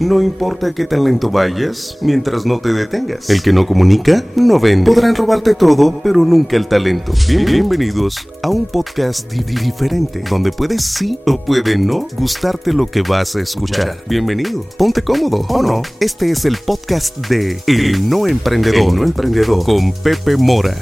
No importa qué tan lento vayas, mientras no te detengas. El que no comunica, no vende. Podrán robarte todo, pero nunca el talento. bienvenidos a un podcast diferente, donde puedes sí o puede no gustarte lo que vas a escuchar. Bienvenido. Ponte cómodo o no. Este es el podcast de El No Emprendedor. El No Emprendedor. Con Pepe Mora.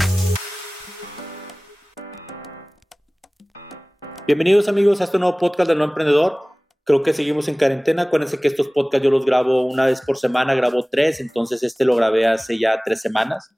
Bienvenidos amigos a este nuevo podcast del No Emprendedor. Creo que seguimos en cuarentena. Acuérdense que estos podcasts yo los grabo una vez por semana, grabo tres, entonces este lo grabé hace ya tres semanas.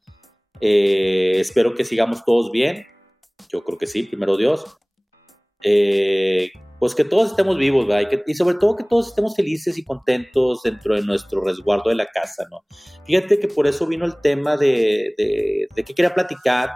Eh, espero que sigamos todos bien. Yo creo que sí, primero Dios. Eh, pues que todos estemos vivos, ¿verdad? Y, sobre todo que todos estemos felices y contentos dentro de nuestro resguardo de la casa, ¿no? Fíjate que por eso vino el tema de, de, de que quería platicar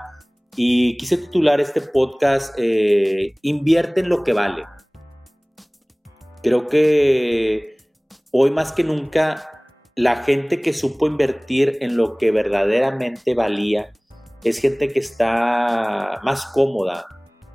y quise titular este podcast eh, Invierte en lo que vale. Creo que hoy más que nunca la gente que supo invertir en lo que verdaderamente valía es gente que está más cómoda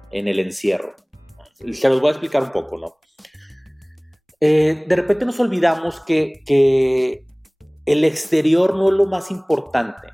en el encierro. Se los voy a explicar un poco, ¿no? Eh, de repente nos olvidamos que, el exterior no es lo más importante.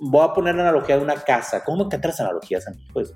Voy a poner la analogía de una casa. ¿Cómo me encantan las analogías a mí? Pues,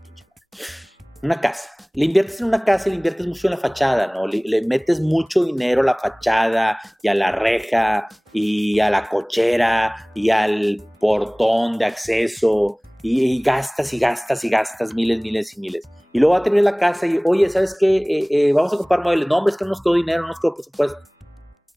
una casa. Le inviertes en una casa y le inviertes mucho en la fachada, ¿no? Le, metes mucho dinero a la fachada y a la reja y a la cochera y al portón de acceso y, gastas y gastas y gastas miles, miles y miles. Y luego va a tener la casa y, oye, ¿sabes qué? Eh, eh, vamos a comprar muebles. No, hombre, es que no nos quedó dinero, no nos quedó presupuesto.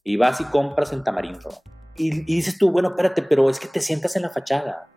Y vas y compras en Tamarindo. Y, y dices tú, bueno, espérate, pero es que te sientas en la fachada.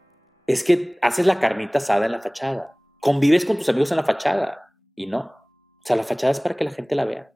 Es que haces la carnita asada en la fachada convives con tus amigos en la fachada y no. O sea, la fachada es para que la gente la vea,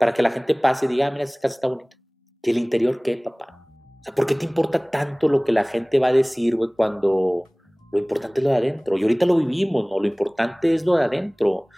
para que la gente pase y diga, ah, mira, esa casa está bonita. ¿Y el interior qué, papá? O sea, ¿por qué te importa tanto lo que la gente va a decir, güey, cuando lo importante es lo de adentro? Y ahorita lo vivimos, ¿no? Lo importante es lo de adentro.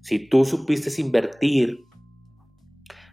Si tú supiste invertir,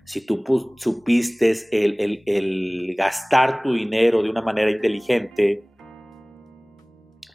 si tú supiste el, el gastar tu dinero de una manera inteligente,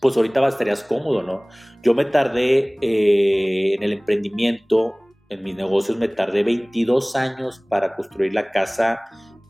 pues ahorita estarías cómodo, ¿no? Yo me tardé eh, en el emprendimiento, en mis negocios, me tardé 22 años para construir la casa,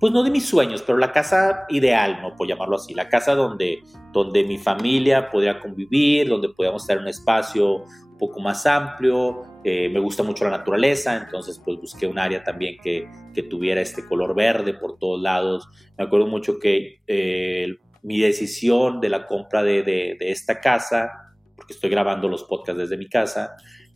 pues no de mis sueños, pero la casa ideal, ¿no? Por llamarlo así, la casa donde, donde mi familia podía convivir, donde podíamos estar en un espacio un poco más amplio, eh, me gusta mucho la naturaleza, entonces pues busqué un área también que, que tuviera este color verde por todos lados. Me acuerdo mucho que eh, mi decisión de la compra de, esta casa, porque estoy grabando los podcasts desde mi casa,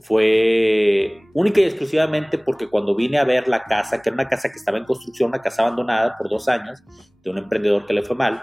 fue única y exclusivamente porque cuando vine a ver la casa, que era una casa que estaba en construcción, una casa abandonada por dos años, de un emprendedor que le fue mal,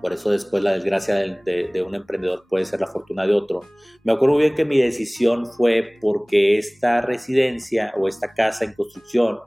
por eso después la desgracia de, un emprendedor puede ser la fortuna de otro. Me acuerdo bien que mi decisión fue porque esta residencia o esta casa en construcción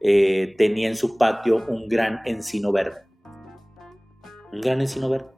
eh, tenía en su patio un gran encino verde un gran encino verde.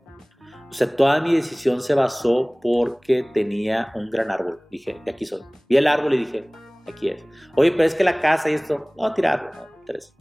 O sea, toda mi decisión se basó porque tenía un gran árbol. Dije, de aquí soy. Vi el árbol y dije, aquí es. Oye, pero es que la casa y esto, no, tirarlo, no, tres.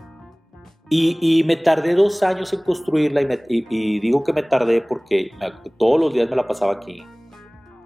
Y, me tardé dos años en construirla y, digo que me tardé porque todos los días me la pasaba aquí.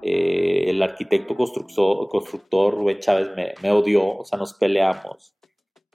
Eh, el arquitecto constructor, constructor Rubén Chávez me, me, odió, o sea, nos peleamos.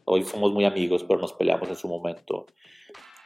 Hoy somos muy amigos, pero nos peleamos en su momento.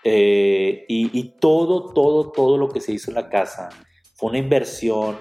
Eh, y, todo, todo, todo lo que se hizo en la casa fue una inversión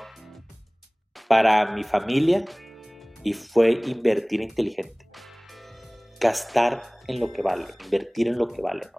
para mi familia y fue invertir inteligente. Gastar en lo que vale, invertir en lo que vale.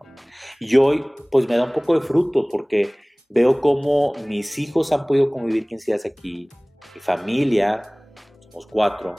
Y hoy, pues me da un poco de fruto porque veo cómo mis hijos han podido convivir 15 días aquí, mi familia, somos cuatro,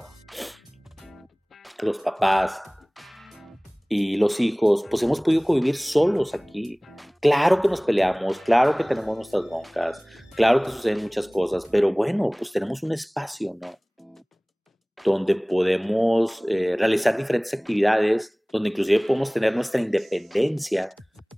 los papás, y los hijos, pues hemos podido convivir solos aquí. Claro que nos peleamos, claro que tenemos nuestras broncas, claro que suceden muchas cosas, pero bueno, pues tenemos un espacio, ¿no? Donde podemos eh, realizar diferentes actividades, donde inclusive podemos tener nuestra independencia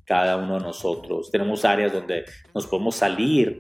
cada uno de nosotros. Tenemos áreas donde nos podemos salir,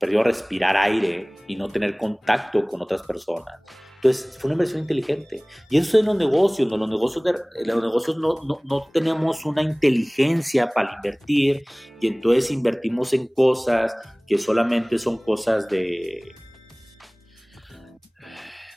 perdió respirar aire y no tener contacto con otras personas. Entonces, fue una inversión inteligente. Y eso es en los negocios, ¿no? Los negocios, de, los negocios no, no, no, tenemos una inteligencia para invertir y entonces invertimos en cosas que solamente son cosas de,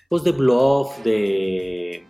pues de bluff, de,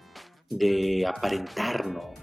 de aparentar, ¿no?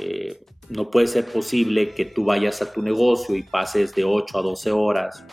Eh, no puede ser posible que tú vayas a tu negocio y pases de 8 a 12 horas.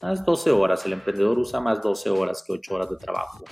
Más 12 horas, el emprendedor usa más 12 horas que 8 horas de trabajo.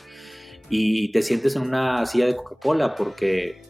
Y te sientes en una silla de Coca-Cola porque,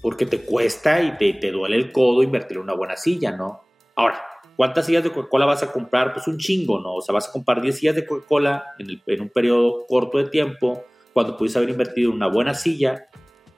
porque te cuesta y te, te duele el codo invertir en una buena silla, ¿no? Ahora, ¿cuántas sillas de Coca-Cola vas a comprar? Pues un chingo, ¿no? O sea, vas a comprar 10 sillas de Coca-Cola en, en un periodo corto de tiempo cuando pudiste haber invertido en una buena silla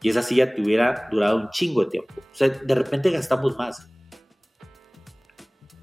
y esa silla te hubiera durado un chingo de tiempo. O sea, de repente gastamos más.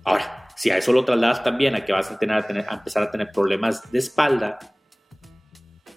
Ahora, si a eso lo trasladas también a que vas a, tener, a, empezar a tener problemas de espalda,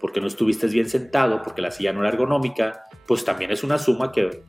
porque no estuviste bien sentado, porque la silla no era ergonómica, pues también es una suma que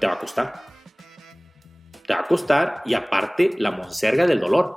te va a costar. Te va a costar y aparte la monserga del dolor.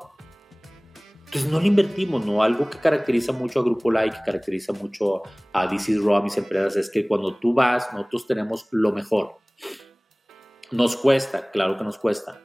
Entonces no le invertimos, ¿no? Algo que caracteriza mucho a Grupo Like, que caracteriza mucho a DC Raw, a mis empresas, es que cuando tú vas, nosotros tenemos lo mejor. Nos cuesta, claro que nos cuesta,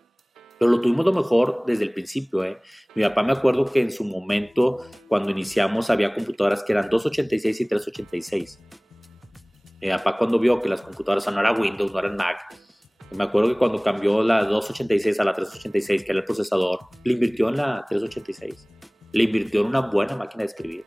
pero lo tuvimos lo mejor desde el principio. ¿eh? Mi papá me acuerdo que en su momento, cuando iniciamos, había computadoras que eran 286 y 386. Mi papá cuando vio que las computadoras no eran Windows, no eran Mac, me acuerdo que cuando cambió la 286 a la 386, que era el procesador, le invirtió en la 386. Le invirtió en una buena máquina de escribir.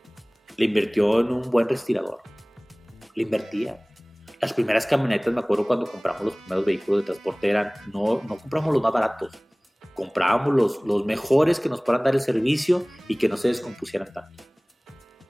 Le invirtió en un buen respirador. Le invertía. Las primeras camionetas, me acuerdo cuando compramos los primeros vehículos de transporte, eran, no, no compramos los más baratos. Comprábamos los, los mejores que nos puedan dar el servicio y que no se descompusieran tanto.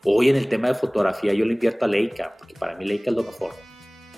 Hoy en el tema de fotografía yo le invierto a Leica, porque para mí Leica es lo mejor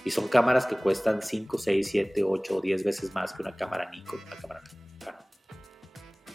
y son cámaras que cuestan 5, 6, 7, 8 o 10 veces más que una cámara Nikon, una cámara Canon.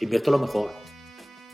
Invierto lo mejor.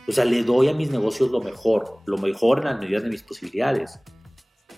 O sea, le doy a mis negocios lo mejor, lo mejor en las medidas de mis posibilidades.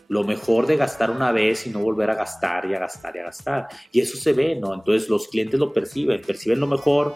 Lo mejor de gastar una vez y no volver a gastar y a gastar y a gastar. Y eso se ve, ¿no? Entonces los clientes lo perciben, perciben lo mejor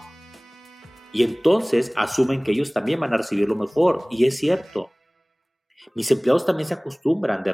y entonces asumen que ellos también van a recibir lo mejor. Y es cierto. Mis empleados también se acostumbran. De,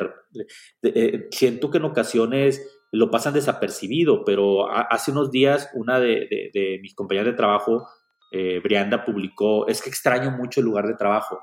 eh, siento que en ocasiones lo pasan desapercibido, pero hace unos días una de, mis compañeras de trabajo, eh, Brianda, publicó, es que extraño mucho el lugar de trabajo.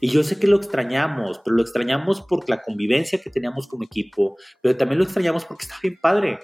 Y yo sé que lo extrañamos, pero lo extrañamos por la convivencia que teníamos como equipo, pero también lo extrañamos porque está bien padre.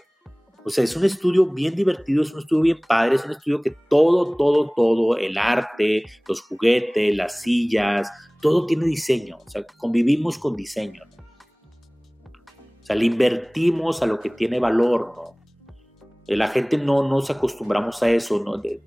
O sea, es un estudio bien divertido, es un estudio bien padre, es un estudio que todo, todo, todo, el arte, los juguetes, las sillas, todo tiene diseño, o sea, convivimos con diseño, ¿no? O sea, le invertimos a lo que tiene valor, ¿no? Eh, la gente no nos acostumbramos a eso, ¿no? De,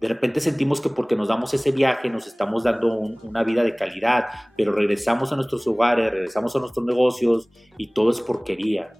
repente sentimos que porque nos damos ese viaje nos estamos dando una vida de calidad, pero regresamos a nuestros hogares, regresamos a nuestros negocios y todo es porquería.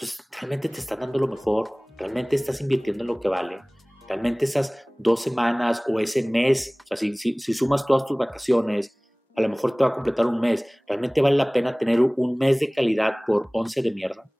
Entonces, realmente te están dando lo mejor, realmente estás invirtiendo en lo que vale. Realmente esas dos semanas o ese mes, o sea, si, si, sumas todas tus vacaciones, a lo mejor te va a completar un mes. ¿Realmente vale la pena tener un mes de calidad por 11 de mierda?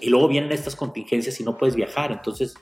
Y luego vienen estas contingencias y no puedes viajar. Entonces,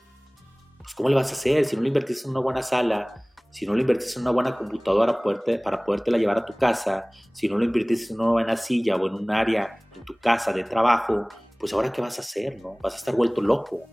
pues ¿cómo le vas a hacer? Si no lo invertiste en una buena sala, si no lo invertiste en una buena computadora para podértela llevar a tu casa, si no lo invertiste en una buena silla o en un área en tu casa de trabajo, pues ahora qué vas a hacer, ¿no? Vas a estar vuelto loco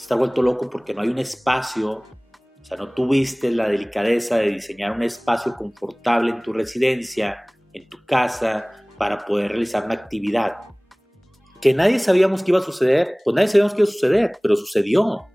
está vuelto loco porque no hay un espacio, o sea, no tuviste la delicadeza de diseñar un espacio confortable en tu residencia, en tu casa, para poder realizar una actividad. Que nadie sabíamos que iba a suceder, pues nadie sabíamos que iba a suceder, pero sucedió.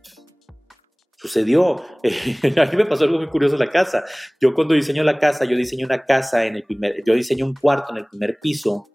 Sucedió. a mí me pasó algo muy curioso en la casa. Yo cuando diseño la casa, yo diseño una casa en el primer, yo diseño un cuarto en el primer piso,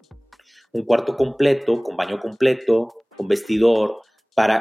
un cuarto completo, con baño completo, con vestidor,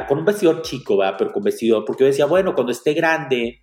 con un vestidor chico, ¿verdad? Pero con vestidor, porque yo decía, bueno, cuando esté grande,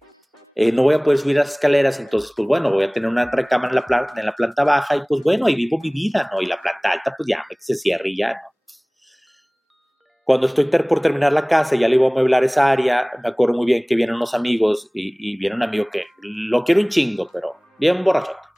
eh, no voy a poder subir las escaleras, entonces, pues bueno, voy a tener una recámara en la, planta, en la planta baja y pues bueno, ahí vivo mi vida, ¿no? Y la planta alta, pues ya, se cierre ya, ¿no? Cuando estoy por terminar la casa y ya le iba a amueblar esa área, me acuerdo muy bien que vienen unos amigos y, y viene un amigo que lo quiero un chingo, pero bien borrachote.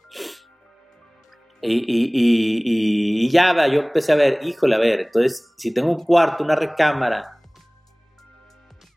Y, y, y, ya, yo empecé a ver, híjole, a ver, entonces, si tengo un cuarto, una recámara,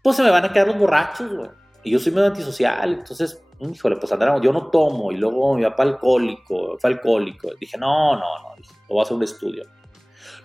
pues se me van a quedar los borrachos, güey. Y yo soy medio antisocial, entonces, híjole, pues andamos, yo no tomo, y luego mi papá alcohólico, fue alcohólico. Dije, no, no, no, lo voy a hacer un estudio.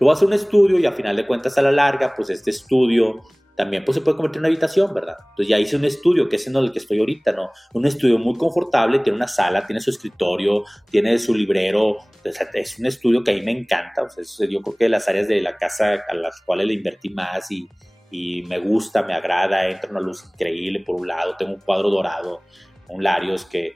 A hacer un estudio y a final de cuentas a la larga, pues este estudio también pues se puede convertir en una habitación, ¿verdad? Entonces ya hice un estudio, que es en el que estoy ahorita, ¿no? Un estudio muy confortable, tiene una sala, tiene su escritorio, tiene su librero, es un estudio que a mí me encanta, o sea, yo creo que las áreas de la casa a las cuales le invertí más y, y me gusta, me agrada, entra una luz increíble por un lado, tengo un cuadro dorado, un Larios que,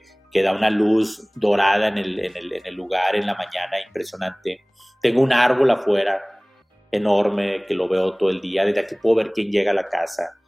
que da una luz dorada en el, en, el, en el lugar en la mañana, impresionante. Tengo un árbol afuera enorme que lo veo todo el día, desde aquí puedo ver quién llega a la casa.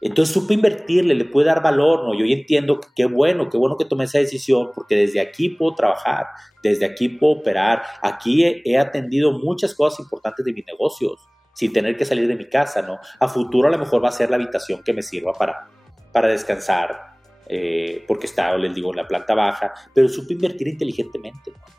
Entonces supe invertirle, le puede dar valor, ¿no? Yo entiendo que qué bueno, qué bueno que tomé esa decisión, porque desde aquí puedo trabajar, desde aquí puedo operar. Aquí he, atendido muchas cosas importantes de mis negocios, sin tener que salir de mi casa, ¿no? A futuro a lo mejor va a ser la habitación que me sirva para, para descansar, eh, porque está, les digo, en la planta baja, pero supe invertir inteligentemente, ¿no?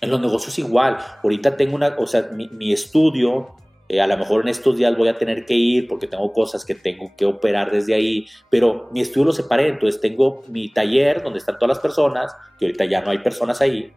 En los negocios igual. Ahorita tengo una, o sea, mi, estudio, eh, a lo mejor en estos días voy a tener que ir porque tengo cosas que tengo que operar desde ahí, pero mi estudio lo separé, entonces tengo mi taller donde están todas las personas, que ahorita ya no hay personas ahí,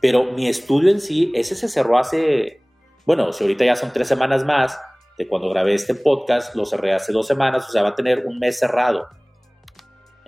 pero mi estudio en sí, ese se cerró hace, bueno, si ahorita ya son tres semanas más de cuando grabé este podcast, lo cerré hace dos semanas, o sea, va a tener un mes cerrado.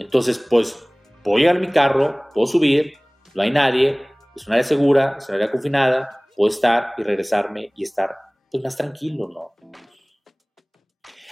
Entonces, pues, voy a mi carro, puedo subir, no hay nadie, es una área segura, es una área confinada, puedo estar y regresarme y estar pues, más tranquilo, ¿no?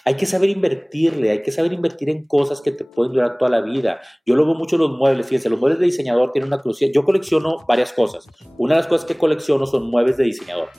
Hay que saber invertirle, hay que saber invertir en cosas que te pueden durar toda la vida. Yo lo veo mucho en los muebles, fíjense, los muebles de diseñador tienen una curiosidad. Yo colecciono varias cosas. Una de las cosas que colecciono son muebles de diseñador.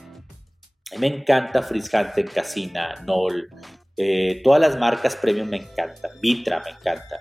A mí me encanta Fritz Casina, Knoll, eh, todas las marcas premium me encantan, Vitra me encanta.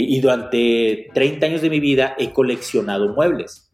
Y durante 30 años de mi vida he coleccionado muebles.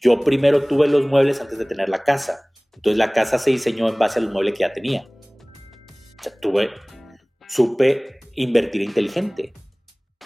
Yo primero tuve los muebles antes de tener la casa. Entonces la casa se diseñó en base a los muebles que ya tenía. O sea, tuve, supe invertir inteligente.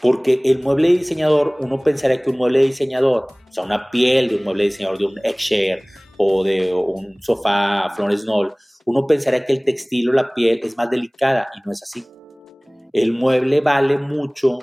Porque el mueble diseñador, uno pensaría que un mueble diseñador, o sea, una piel de un mueble diseñador, de un eggshare o de un sofá Flores Knoll, uno pensaría que el textil o la piel es más delicada y no es así. El mueble vale mucho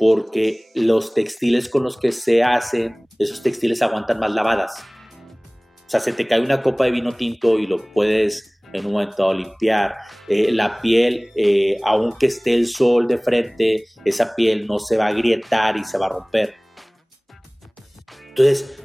porque los textiles con los que se hacen esos textiles aguantan más lavadas. O sea, se te cae una copa de vino tinto y lo puedes en un momento limpiar. Eh, la piel, eh, aunque esté el sol de frente, esa piel no se va a agrietar y se va a romper. Entonces,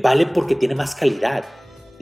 vale porque tiene más calidad.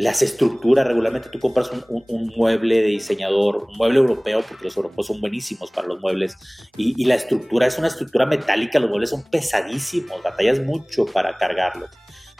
Las estructuras, regularmente tú compras un, mueble de diseñador, un mueble europeo, porque los europeos son buenísimos para los muebles, y, la estructura es una estructura metálica, los muebles son pesadísimos, batallas mucho para cargarlos,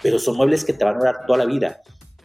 pero son muebles que te van a durar toda la vida.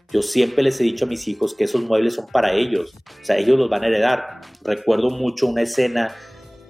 Yo siempre les he dicho a mis hijos que esos muebles son para ellos, o sea, ellos los van a heredar. Recuerdo mucho una escena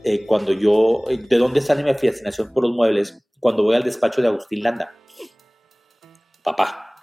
eh, cuando yo, ¿de dónde sale mi fascinación por los muebles? Cuando voy al despacho de Agustín Landa. Papá,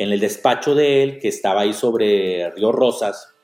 en el despacho de él, que estaba ahí sobre Río Rosas,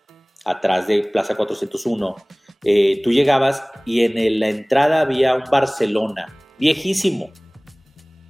atrás de Plaza 401, eh, tú llegabas y en la entrada había un Barcelona, viejísimo.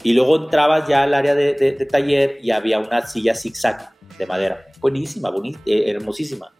Y luego entrabas ya al área de, taller y había una silla zigzag de madera. Buenísima, eh, hermosísima.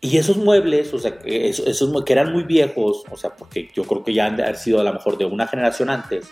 Y esos muebles, o sea, esos, que eran muy viejos, o sea, porque yo creo que ya han sido a lo mejor de una generación antes,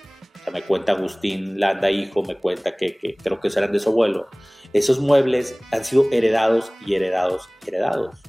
me cuenta Agustín Landa, hijo, me cuenta que, creo que eran de su abuelo. Esos muebles han sido heredados y heredados y heredados.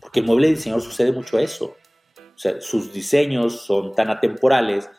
Porque el mueble de diseñador sucede mucho eso. O sea, sus diseños son tan atemporales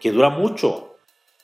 que dura mucho.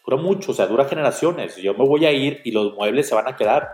Dura mucho, o sea, dura generaciones. Yo me voy a ir y los muebles se van a quedar.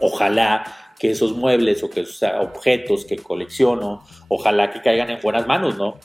Ojalá que esos muebles o que esos objetos que colecciono, ojalá que caigan en buenas manos, ¿no?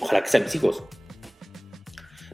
Ojalá que sean mis hijos.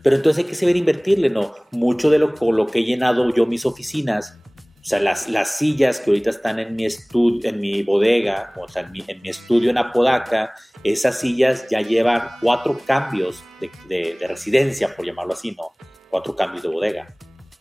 Pero entonces hay que saber invertirle, ¿no? Mucho de lo, lo que he llenado yo mis oficinas, o sea, las, las sillas que ahorita están en mi, estudio, en mi bodega, o sea, en mi, en mi, estudio en Apodaca, esas sillas ya llevan cuatro cambios de, de, residencia, por llamarlo así, ¿no? Cuatro cambios de bodega.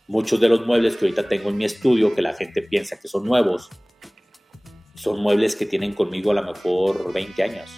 Muchos de los muebles que ahorita tengo en mi estudio, que la gente piensa que son nuevos, son muebles que tienen conmigo a lo mejor 20 años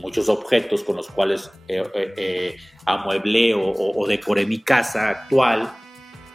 muchos objetos con los cuales eh, eh, eh amueblé o, decoré mi casa actual,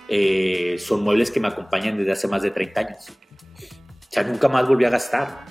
eh, son muebles que me acompañan desde hace más de 30 años. O sea, nunca más volví a gastar.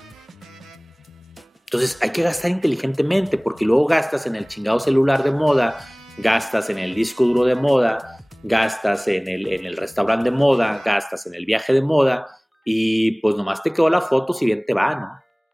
Entonces hay que gastar inteligentemente porque luego gastas en el chingado celular de moda, gastas en el disco duro de moda, gastas en el, en el restaurante de moda, gastas en el viaje de moda y pues nomás te quedó la foto si bien te va, ¿no?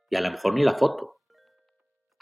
Y a lo mejor ni la foto.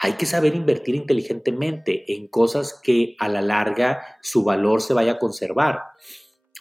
Hay que saber invertir inteligentemente en cosas que a la larga su valor se vaya a conservar.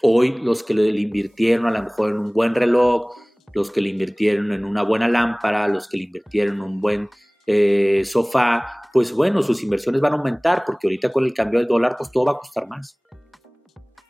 Hoy los que le invirtieron a lo mejor en un buen reloj, los que le invirtieron en una buena lámpara, los que le invirtieron en un buen eh, sofá, pues bueno, sus inversiones van a aumentar porque ahorita con el cambio del dólar pues todo va a costar más.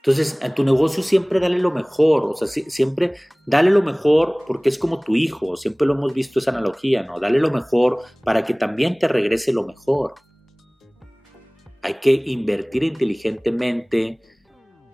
Entonces, a tu negocio siempre dale lo mejor, o sea, siempre dale lo mejor porque es como tu hijo, siempre lo hemos visto esa analogía, ¿no? Dale lo mejor para que también te regrese lo mejor. Hay que invertir inteligentemente,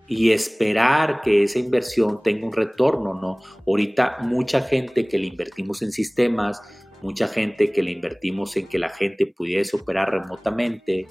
y esperar que esa inversión tenga un retorno, ¿no? Ahorita mucha gente que le invertimos en sistemas, mucha gente que le invertimos en que la gente pudiese operar remotamente,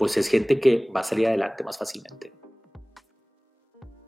pues es gente que va a salir adelante más fácilmente.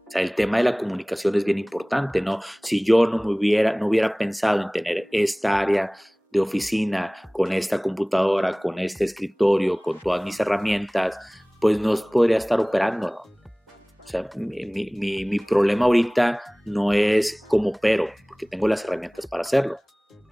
O sea, el tema de la comunicación es bien importante, ¿no? Si yo no me hubiera, no hubiera pensado en tener esta área de oficina con esta computadora, con este escritorio, con todas mis herramientas, pues no podría estar operando, ¿no? O sea, mi, problema ahorita no es como opero, porque tengo las herramientas para hacerlo.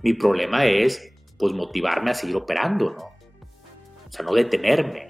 Mi problema es, pues, motivarme a seguir operando, ¿no? O sea, no detenerme.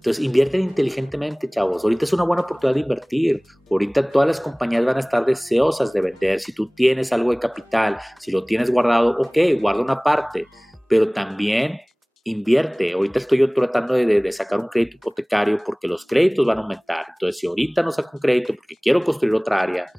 Entonces, invierten inteligentemente, chavos. Ahorita es una buena oportunidad de invertir. Ahorita todas las compañías van a estar deseosas de vender. Si tú tienes algo de capital, si lo tienes guardado, ok, guarda una parte. Pero también invierte. Ahorita estoy yo tratando de, sacar un crédito hipotecario porque los créditos van a aumentar. Entonces, si ahorita no saco un crédito porque quiero construir otra área,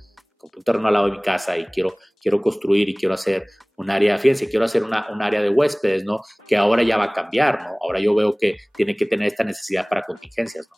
con un terreno al lado de mi casa y quiero, quiero construir y quiero hacer un área, fíjense, quiero hacer una, un área de huéspedes, ¿no? Que ahora ya va a cambiar, ¿no? Ahora yo veo que tiene que tener esta necesidad para contingencias, ¿no?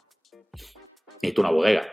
Necesito una bodega.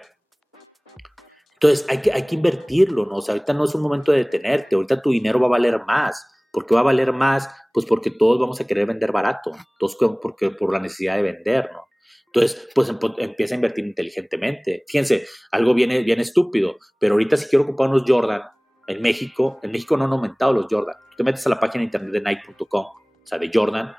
Entonces, hay que, hay que invertirlo, ¿no? O sea, ahorita no es un momento de detenerte, ahorita tu dinero va a valer más ¿Por qué va a valer más? Pues porque todos vamos a querer vender barato, todos porque por la necesidad de vender, ¿no? Entonces, pues empieza a invertir inteligentemente. Fíjense, algo viene bien estúpido, pero ahorita si quiero ocupar unos Jordan en México, en México no han aumentado los Jordan. Tú te metes a la página internet de Nike.com, o sea, de Jordan,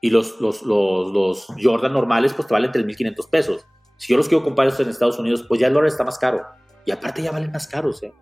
y los, los, los, los Jordan normales pues te valen 3.500 pesos. Si yo los quiero comprar en Estados Unidos, pues ya el dólar está más caro. Y aparte ya valen más caros, ¿eh?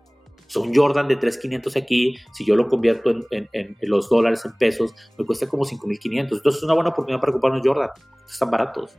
Son Jordan de 3.500 aquí, si yo lo convierto en, los dólares, en pesos, me cuesta como 5.500. Entonces es una buena oportunidad para comprar unos Jordan, están baratos.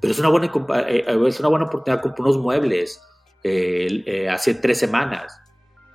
Pero es una buena, eh, eh, es una buena oportunidad comprar unos muebles eh, hace tres semanas.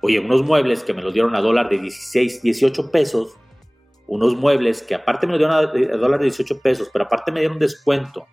Oye, unos muebles que me los dieron a dólar de 16, 18 pesos, unos muebles que aparte me los dieron a, a dólar de 18 pesos, pero aparte me dieron descuento,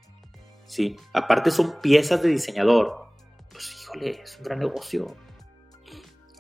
¿sí? Aparte son piezas de diseñador. Pues híjole, es un gran negocio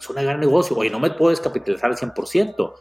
es un gran negocio. Oye, no me puedo descapitalizar al 100%. O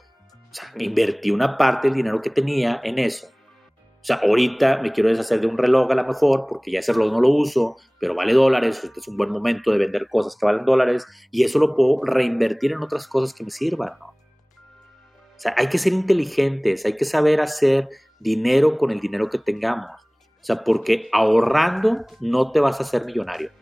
sea, invertí una parte del dinero que tenía en eso. O sea, ahorita me quiero deshacer de un reloj a lo mejor, porque ya ese reloj no lo uso, pero vale dólares, este es un buen momento de vender cosas que valen dólares, y eso lo puedo reinvertir en otras cosas que me sirvan, ¿no? O sea, hay que ser inteligentes, hay que saber hacer dinero con el dinero que tengamos. O sea, porque ahorrando no te vas a hacer millonario.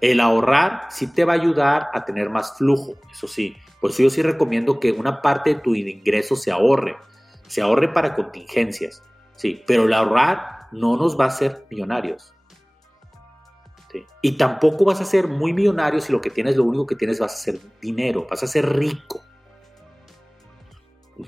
El ahorrar sí te va a ayudar a tener más flujo, eso sí. Por eso yo sí recomiendo que una parte de tu ingreso se ahorre. Se ahorre para contingencias, sí. Pero el ahorrar no nos va a hacer millonarios. Y tampoco vas a ser muy millonario si lo que tienes, lo único que tienes vas a ser dinero, vas a ser rico.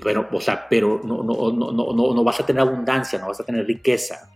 Pero, o sea, pero no, no, no, no, no vas a tener abundancia, no vas a tener riqueza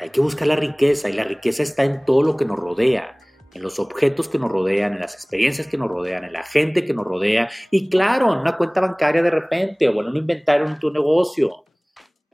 hay que buscar la riqueza y la riqueza está en todo lo que nos rodea, en los objetos que nos rodean, en las experiencias que nos rodean, en la gente que nos rodea y claro, en una cuenta bancaria de repente o en un inventario en tu negocio.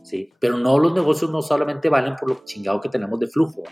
¿sí? Pero no los negocios no solamente valen por lo chingado que tenemos de flujo.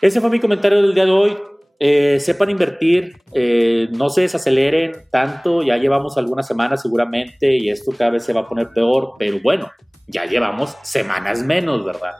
Ese fue mi comentario del día de hoy. Eh, sepan invertir, eh, no se desaceleren tanto, ya llevamos algunas semanas seguramente y esto cada vez se va a poner peor, pero bueno, ya llevamos semanas menos, ¿verdad?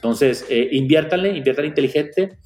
Entonces, eh, inviértanle, inviértanle inteligente,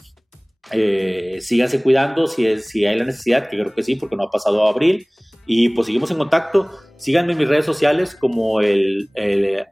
eh, síganse cuidando si, es, si hay la necesidad, que creo que sí, porque no ha pasado abril. Y pues seguimos en contacto. Síganme en mis redes sociales como el,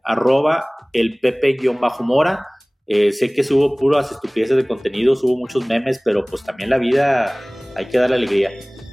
arroba el pepe-mora. Eh, sé que subo puras estupideces de contenido, subo muchos memes, pero pues también la vida hay que darle alegría.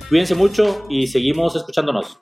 Cuídense mucho y seguimos escuchándonos.